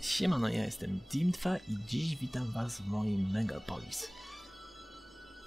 Siemano, ja jestem Dimtwa i dziś witam was w moim Megapolis.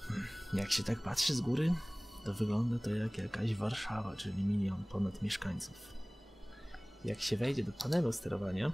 Hmm, jak się tak patrzy z góry, to wygląda to jak jakaś Warszawa, czyli milion ponad mieszkańców. Jak się wejdzie do panelu sterowania,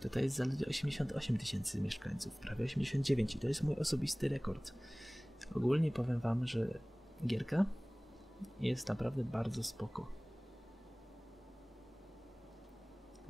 to to jest zaledwie 88 tysięcy mieszkańców, prawie 89 i to jest mój osobisty rekord. Ogólnie powiem wam, że gierka jest naprawdę bardzo spoko.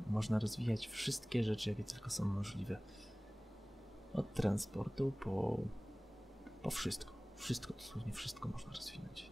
Można rozwijać wszystkie rzeczy, jakie tylko są możliwe. Od transportu po, po wszystko. Wszystko, dosłownie wszystko można rozwinąć.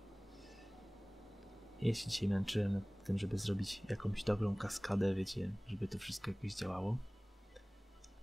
Ja się dzisiaj męczyłem nad tym, żeby zrobić jakąś dobrą kaskadę, wiecie, żeby to wszystko jakoś działało.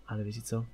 Ale wiecie co?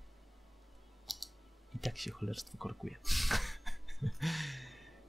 I tak się cholerstwo korkuje.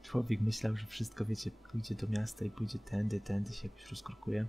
Człowiek myślał, że wszystko, wiecie, pójdzie do miasta i pójdzie tędy, tędy się jakoś rozkorkuje.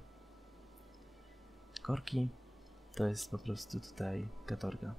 Korki to jest po prostu tutaj katorga.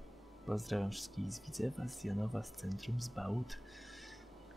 Pozdrawiam wszystkich z Widzewa, z Janowa, z centrum, z Bałut,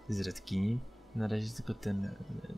z Redkini. Na razie tylko ten,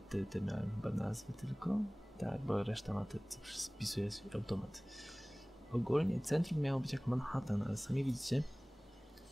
te, te miałem chyba nazwy tylko. Tak, bo reszta ma te, co spisuje automat. Ogólnie centrum miało być jak Manhattan, ale sami widzicie,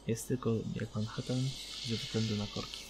jest tylko jak Manhattan ze względu na korki.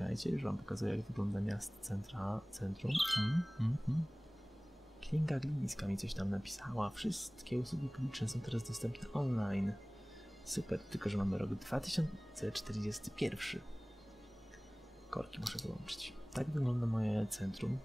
Czekajcie, już wam pokazuję jak wygląda miasto centra, centrum. Mm, mm, mm. Kinga mi coś tam napisała. Wszystkie usługi publiczne są teraz dostępne online. Super, tylko że mamy rok 2041. Korki muszę wyłączyć. Tak wygląda moje centrum.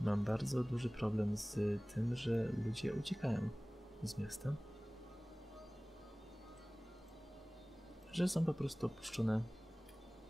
Mam bardzo duży problem z tym, że ludzie uciekają z miasta. Że są po prostu opuszczone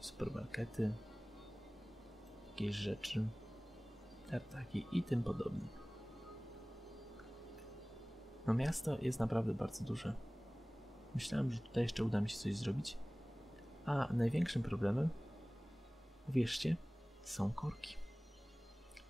supermarkety, jakieś rzeczy, tartaki i tym podobnie. No miasto jest naprawdę bardzo duże. Myślałem, że tutaj jeszcze uda mi się coś zrobić. A największym problemem, uwierzcie, są korki.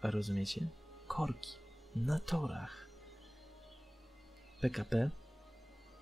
Rozumiecie? Korki na torach. PKP,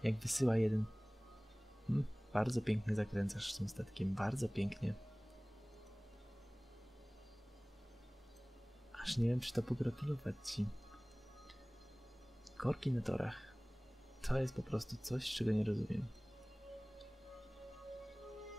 jak wysyła jeden hmm, bardzo piękny zakręcasz tym statkiem, bardzo pięknie. Aż nie wiem, czy to pogratulować ci. Korki na torach. To jest po prostu coś, czego nie rozumiem.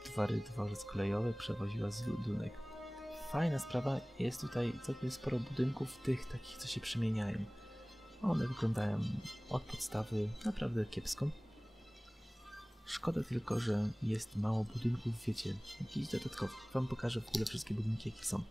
Twary dworzec kolejowy przewoziła z Ludunek. Fajna sprawa, jest tutaj całkiem sporo budynków tych takich, co się przemieniają. One wyglądają od podstawy naprawdę kiepsko. Szkoda tylko, że jest mało budynków, wiecie, jakichś dodatkowych. Wam pokażę w ogóle wszystkie budynki, jakie są.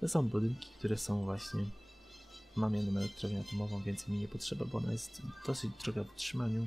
To są budynki, które są właśnie... Mam jedną elektrownię atomową, więcej mi nie potrzeba, bo ona jest dosyć droga w utrzymaniu.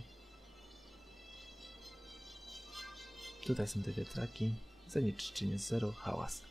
Tutaj są te wiatraki. Zanieczyszczenie zero, hałas.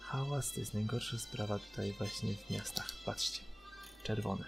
Hałas to jest najgorsza sprawa tutaj właśnie w miastach. Patrzcie. Czerwone.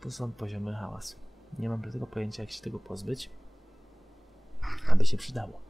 Tu są poziomy hałasu. Nie mam do tego pojęcia, jak się tego pozbyć aby się przydało.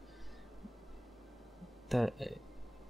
Te e,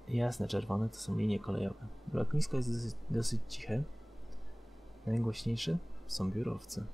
jasne czerwone to są linie kolejowe. Lotnisko jest dosyć, dosyć ciche. Najgłośniejsze są biurowce.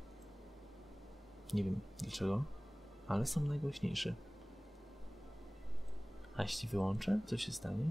Nie wiem dlaczego, ale są najgłośniejsze. A jeśli wyłączę, co się stanie?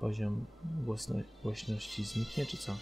Poziom głośno głośności zniknie, czy co?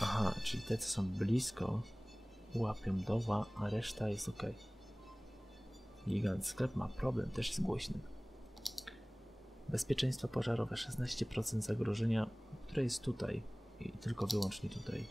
Aha, czyli te, co są blisko, łapią doła, a reszta jest ok. Gigant sklep ma problem, też jest głośny. Bezpieczeństwo pożarowe 16% zagrożenia, które jest tutaj i tylko wyłącznie tutaj.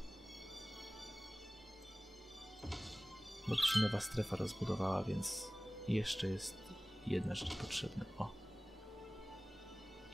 Bo tu się nowa strefa rozbudowała, więc jeszcze jest jedna rzecz potrzebna. O!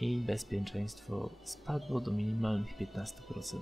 I bezpieczeństwo spadło do minimalnych 15%.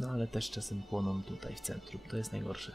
No ale też czasem płoną tutaj w centrum, to jest najgorsze.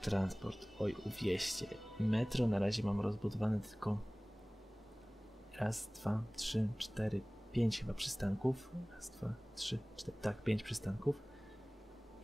Transport, oj uwieście. Metro na razie mam rozbudowane tylko raz, dwa, trzy, cztery, pięć chyba przystanków. Raz, dwa, trzy, cztery, tak, pięć przystanków.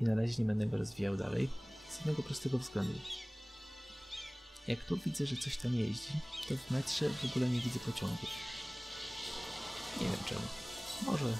I na razie nie będę go rozwijał dalej. Z jednego prostego względu. Jak tu widzę, że coś tam jeździ, to w metrze w ogóle nie widzę pociągów. Nie wiem czemu. Może,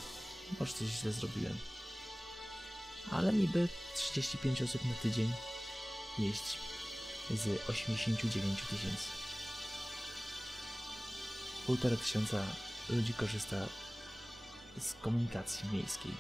może coś źle zrobiłem ale niby 35 osób na tydzień jeździ z 89 tysięcy. Półtora tysiąca ludzi korzysta z komunikacji miejskiej.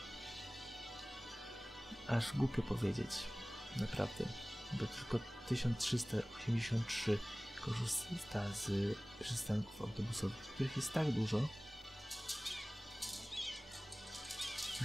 Aż głupio powiedzieć, naprawdę, bo tylko 1383 korzysta z przystanków autobusowych, których jest tak dużo,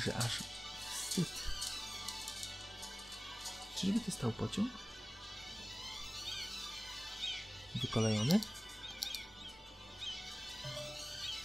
że aż wstyd. Czyżby to stał pociąg? Wykolejony?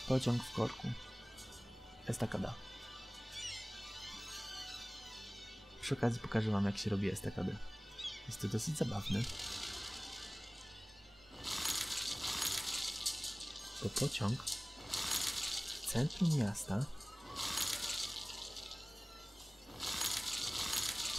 Pociąg w korku. Estakada. Przy okazji pokażę wam jak się robi estakadę. Jest to dosyć zabawne. Bo pociąg w centrum miasta,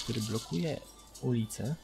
który blokuje ulicę,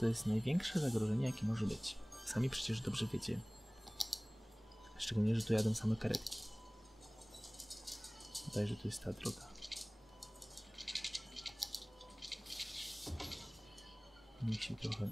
to jest największe zagrożenie jakie może być. Sami przecież dobrze wiecie. Szczególnie, że tu jadą same karetki. Wydaje, że tu jest ta droga. Niech się trochę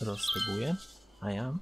rozteguje, a ja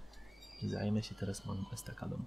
zajmę się teraz moją estakadą.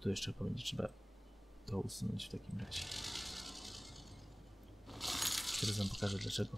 Tu jeszcze będzie trzeba to usunąć w takim razie. Teraz wam pokażę dlaczego.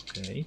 Okej.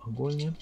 Ogólnie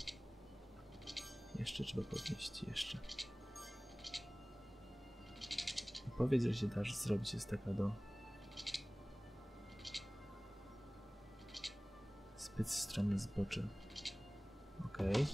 jeszcze trzeba podnieść jeszcze. Powiedz, że się dasz zrobić jest taka do zbyt strony zbocze. Okej.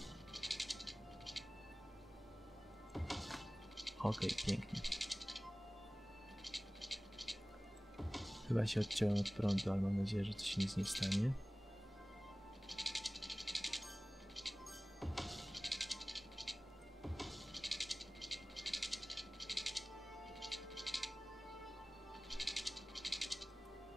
Okej, pięknie. Chyba się odciąłem od prądu, ale mam nadzieję, że to się nic nie stanie.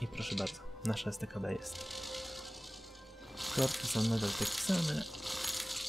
I proszę bardzo, nasza estakada jest. Korki są nadal takie same,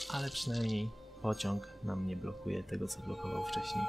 ale przynajmniej pociąg nam nie blokuje tego, co blokował wcześniej.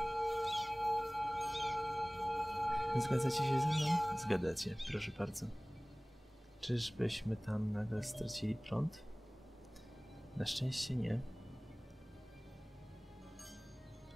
Zgadzacie się ze mną? Zgadzacie, proszę bardzo. Czyżbyśmy tam nagle stracili prąd? Na szczęście nie.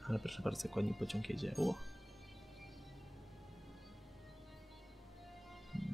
Ale proszę bardzo, jak pociąg jedzie. O!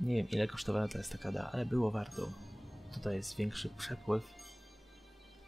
Nie wiem ile kosztowała ta estakada, ale było warto. Tutaj jest większy przepływ,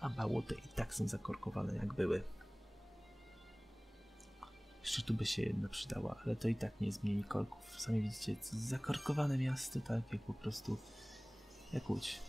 a bałuty i tak są zakorkowane jak były. Jeszcze tu by się jedna przydała, ale to i tak nie zmieni korków. Sami widzicie, zakorkowane miasto, tak jak po prostu jak łódź.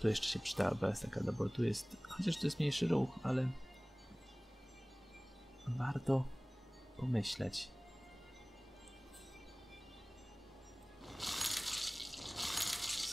Tu jeszcze się przydałaby estakada, bo tu jest, chociaż tu jest mniejszy ruch, ale warto pomyśleć.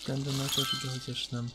Względem na to, żeby chociaż nam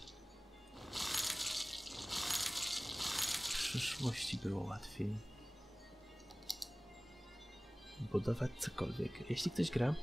w przyszłości było łatwiej budować cokolwiek. Jeśli ktoś gra,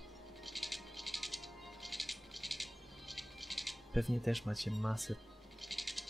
pewnie też macie masę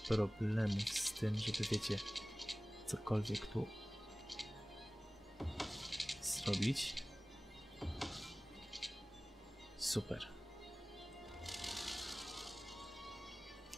problemów z tym, żeby wiecie, cokolwiek tu zrobić. Super.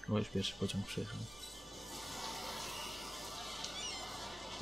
O, już pierwszy pociąg przyjechał.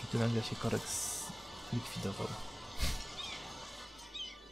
I tu nagle się korek zlikwidował.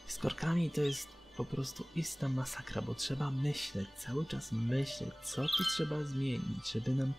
Z korkami to jest po prostu istna masakra, bo trzeba myśleć, cały czas myśleć, co tu trzeba zmienić, żeby nam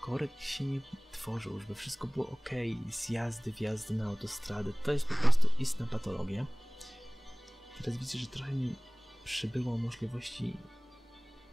korek się nie tworzył, żeby wszystko było ok, z jazdy, wjazdy na autostradę. To jest po prostu istna patologia. Teraz widzę, że trochę mi przybyło możliwości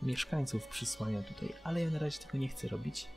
mieszkańców przysłania tutaj, ale ja na razie tego nie chcę robić.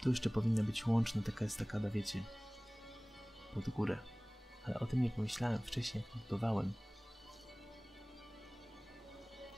Tu jeszcze powinna być łączna taka estakada, wiecie, pod górę. Ale o tym nie pomyślałem wcześniej, jak budowałem.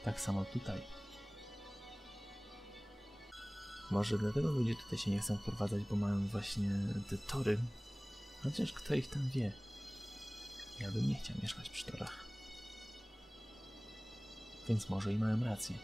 Tak samo tutaj. Może dlatego ludzie tutaj się nie chcą wprowadzać, bo mają właśnie te tory. Chociaż kto ich tam wie. Ja bym nie chciał mieszkać przy torach. Więc może i mają rację.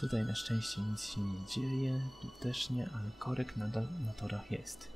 Tutaj na szczęście nic się nie dzieje, tu też nie, ale korek nadal na torach jest.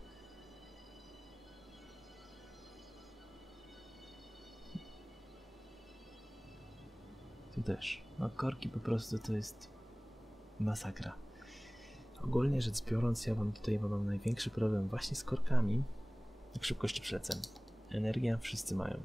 Tu też. No korki po prostu to jest masakra. Ogólnie rzecz biorąc, ja wam tutaj mam największy problem właśnie z korkami. Jak szybko jeszcze przelecę. Energia wszyscy mają.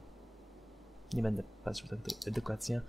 Nie będę patrzył tak. Edukacja,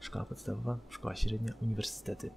szkoła podstawowa, szkoła średnia, uniwersytety.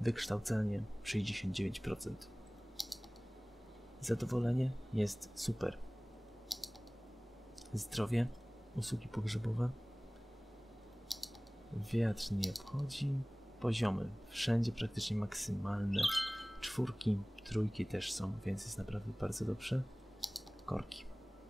Wykształcenie 69%. Zadowolenie jest super. Zdrowie, usługi pogrzebowe. Wiatr nie obchodzi. Poziomy wszędzie praktycznie maksymalne. Czwórki, trójki też są, więc jest naprawdę bardzo dobrze. Korki.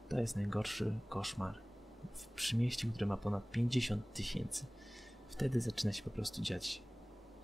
To jest najgorszy koszmar. W przymieściu, które ma ponad 50 tysięcy. Wtedy zaczyna się po prostu dziać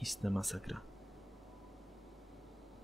istna masakra.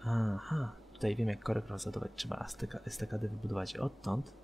Aha, tutaj wiem jak korek rozładować. Trzeba estakadę wybudować odtąd,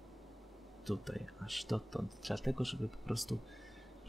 tutaj, aż dotąd. Dlatego, żeby po prostu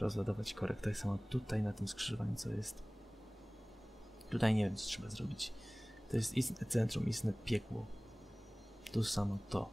rozładować korek. Tak samo tutaj na tym skrzyżowaniu, co jest. Tutaj nie wiem, co trzeba zrobić. To jest istne centrum, istne piekło. Tu samo to.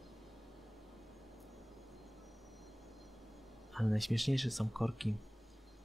Ale najśmieszniejsze są korki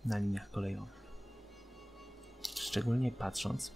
na liniach kolejowych. Szczególnie patrząc,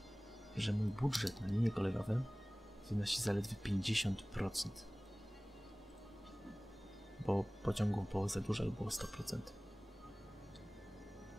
że mój budżet na linie kolejowe wynosi zaledwie 50%. Bo pociągów było za dużo, było 100%.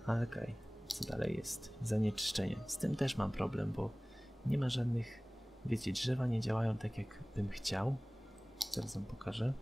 Ale okej, okay. co dalej jest? Zanieczyszczenie. Z tym też mam problem, bo nie ma żadnych Wiecie, drzewa nie działają tak, jak bym chciał. Zaraz wam pokażę.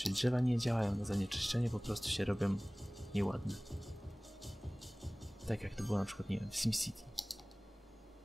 Czyli drzewa nie działają na zanieczyszczenie, po prostu się robią nieładne. Tak jak to było na przykład, nie wiem, w SimCity.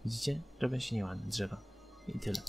Widzicie? Robią się nieładne drzewa. I tyle.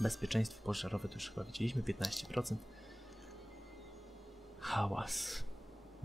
Bezpieczeństwo pożarowe to już chyba widzieliśmy, 15%. Hałas.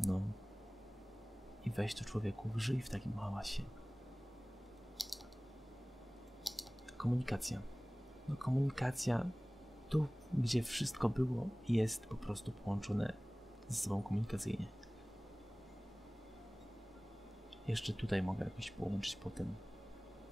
No. I weź tu człowieku, żyj w takim hałasie. komunikacja. No, komunikacja tu, gdzie wszystko było, jest po prostu połączone ze sobą komunikacyjnie. Jeszcze tutaj mogę jakoś połączyć potem,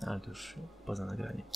ale to już poza nagraniem.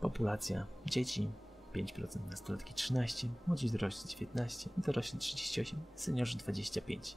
Populacja dzieci 5%, nastolatki 13%, młodzi dorośli 19%, dorośli 38%, seniorzy 25%.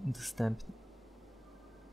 Dostępny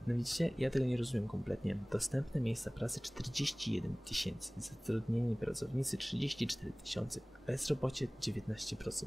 no widzicie, ja tego nie rozumiem kompletnie. Dostępne miejsca pracy 41 tysięcy, zatrudnieni pracownicy 34 tysiące, bezrobocie 19%.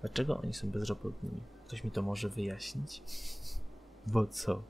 Dlaczego oni są bezrobotnymi? Ktoś mi to może wyjaśnić? Bo co?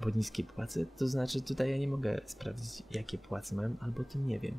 Bo niskie płace? To znaczy tutaj ja nie mogę sprawdzić jakie płace mają, albo tym nie wiem.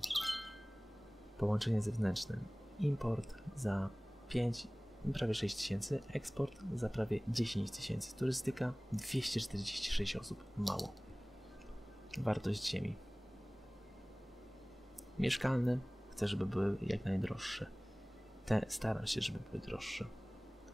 Połączenie zewnętrzne. Import za 5 prawie 6 tysięcy, eksport za prawie 10 tysięcy, turystyka 246 osób, mało. Wartość ziemi. Mieszkalne, chcę, żeby były jak najdroższe. Te staram się, żeby były droższe.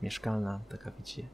Mieszkalna, taka wiecie,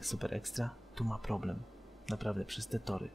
super ekstra, tu ma problem. Naprawdę, przez te tory.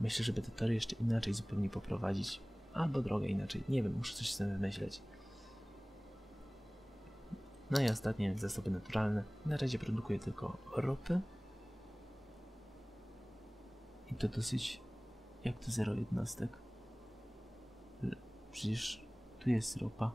Myślę, żeby te tory jeszcze inaczej zupełnie poprowadzić. Albo drogę inaczej. Nie wiem, muszę coś z tym wymyśleć. No i ostatnie zasoby naturalne. Na razie produkuję tylko ropę. I to dosyć... Jak to zero jednostek? Przecież tu jest ropa.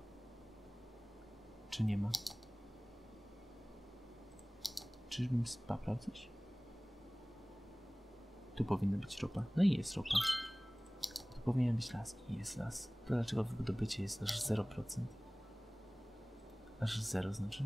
Czy nie ma? Czyżbym spaprał coś? Tu powinna być ropa. No i jest ropa. Tu powinien być las i jest las. To dlaczego wydobycie jest aż 0%? Aż zero znaczy?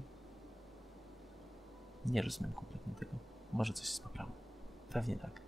Nie rozumiem kompletnie tego. Może coś z poprawą. Pewnie tak.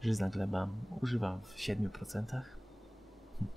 Żyzna gleba używam w 7%. Hm.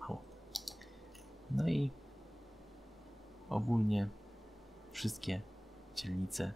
Mało. No i ogólnie wszystkie dzielnice,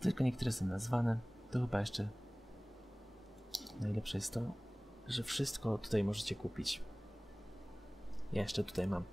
tylko niektóre są nazwane, to chyba jeszcze najlepsze jest to, że wszystko tutaj możecie kupić. Ja jeszcze tutaj mam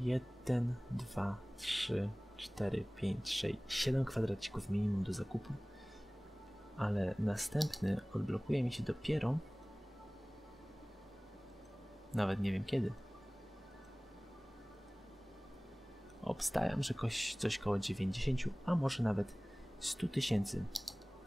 1, 2, 3, 4, 5, 6, 7 kwadracików minimum do zakupu, ale następny odblokuje mi się dopiero nawet nie wiem kiedy. Obstawiam, że coś koło 90, a może nawet 100 tysięcy.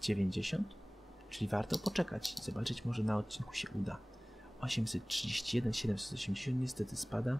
90? Czyli warto poczekać. Zobaczyć, może na odcinku się uda. 831, 780 niestety spada.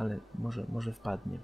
Ale może, może wpadnie.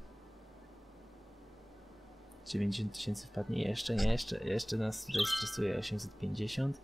90 tysięcy wpadnie. Jeszcze, nie, jeszcze, jeszcze nas tutaj stresuje 850.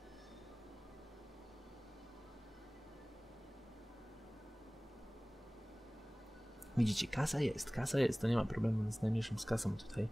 Widzicie, kasa jest, kasa jest, to nie ma problemu z najmniejszym z kasą tutaj.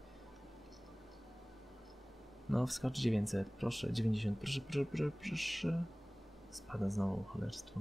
No, wskocz 900, proszę, 90, proszę, proszę, proszę, proszę. Spada znowu cholerstwo.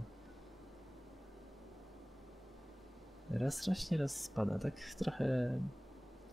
Raz rośnie, raz spada, tak trochę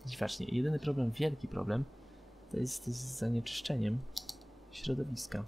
dziwacznie. Jedyny problem, wielki problem, to jest z zanieczyszczeniem środowiska.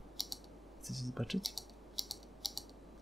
Chcecie zobaczyć?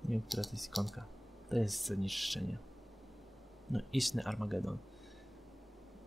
Nie wiem, która to jest ikonka. To jest zanieczyszczenie. No, istny Armagedon.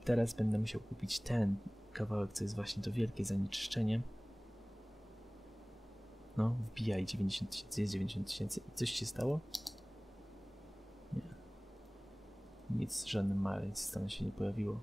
Teraz będę musiał kupić ten kawałek, co jest właśnie to wielkie zanieczyszczenie. No, wbijaj 90 tysięcy, jest 90 tysięcy. Coś się stało? Nie. Nic, żadnym małym stanu się nie pojawiło.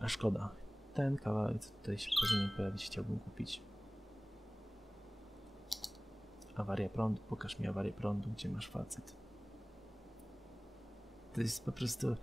A szkoda. Ten kawałek, co tutaj się powinien pojawić, chciałbym kupić. Awaria prądu, pokaż mi awarię prądu, gdzie masz facet. To jest po prostu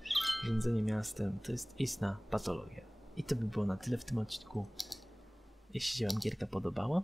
rządzenie miastem, to jest istna patologia. I to by było na tyle w tym odcinku. Jeśli się Wam gierka podobała,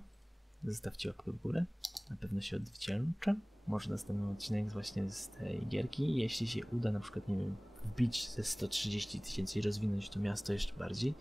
zostawcie łapkę w górę. Na pewno się odwdzięczę. Może następny odcinek właśnie z tej gierki. Jeśli się uda na przykład, nie wiem, wbić ze 130 tysięcy i rozwinąć to miasto jeszcze bardziej.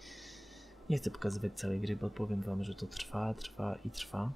Nie chcę pokazywać całej gry, bo powiem Wam, że to trwa, trwa i trwa.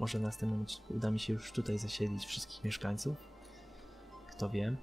Może następnym odcinku uda mi się już tutaj zasiedlić wszystkich mieszkańców. Kto wie.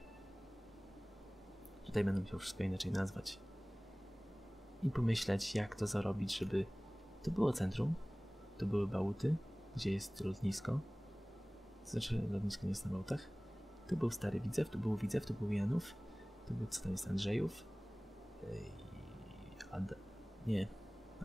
Tutaj będę musiał wszystko inaczej nazwać. I pomyśleć, jak to zarobić, żeby to było centrum, to były Bałuty, gdzie jest lotnisko. Znaczy, lotnisko nie jest na Bałtach. Tu był Stary Widzew, tu był Widzew, tu był Janów. Tu był, co tam jest, Andrzejów. Ej, Ad... Nie,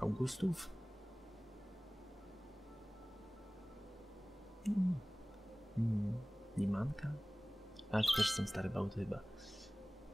Augustów. Mm. Mm. Limanka. A, to też są stare bałty chyba.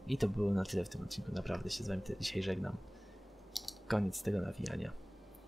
I to było na tyle w tym odcinku. Naprawdę się z wami dzisiaj żegnam. Koniec tego nawijania.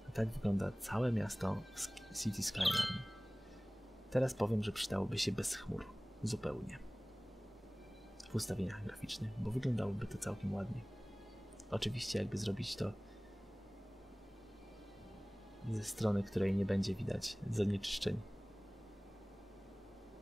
A tak wygląda całe miasto City Skyline. Teraz powiem, że przydałoby się bez chmur. Zupełnie. W ustawieniach graficznych, bo wyglądałoby to całkiem ładnie. Oczywiście jakby zrobić to ze strony, której nie będzie widać zanieczyszczeń.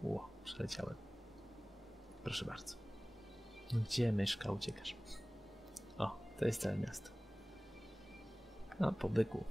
Ło, przeleciałem. Proszę bardzo. No gdzie myszka uciekasz? O, to jest całe miasto. No, po byku.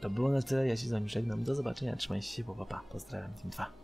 To było na tyle, ja się z wami żegnam. Do zobaczenia, trzymajcie się, bo papa. Pozdrawiam, Team 2.